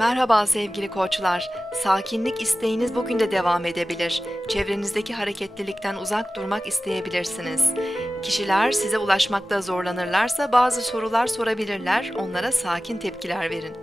Merhaba sevgili koçlar. Sakinlik isteğiniz bugün de devam edebilir. Çevrenizdeki hareketlilikten uzak durmak isteyebilirsiniz. Kişiler size ulaşmakta zorlanırlarsa bazı sorular sorabilirler, onlara sakin tepkiler verin.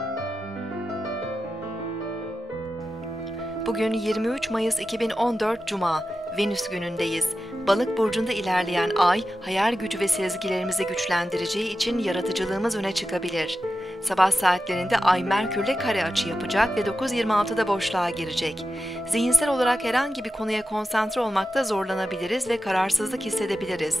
Bugün 23 Mayıs 2014 Cuma, Venüs günündeyiz. Balık burcunda ilerleyen ay, hayal gücü ve sezgilerimizi güçlendireceği için yaratıcılığımız öne çıkabilir. Sabah saatlerinde Ay Merkürle kare açı yapacak ve 9.26'da boşluğa girecek. Zihinsel olarak herhangi bir konuya konsantre olmakta zorlanabiliriz ve kararsızlık hissedebiliriz.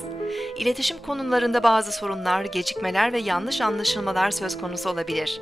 İletişim konularında bazı sorunlar, gecikmeler ve yanlış anlaşılmalar söz konusu olabilir.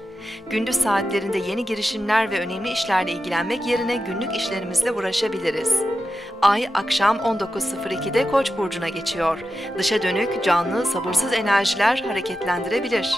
Gündüz saatlerinde yeni girişimler ve önemli işlerle ilgilenmek yerine günlük işlerimizle uğraşabiliriz. Ay akşam 19.02'de Koç burcuna geçiyor. Dışa dönük, canlı, sabırsız enerjiler hareketlendirebilir.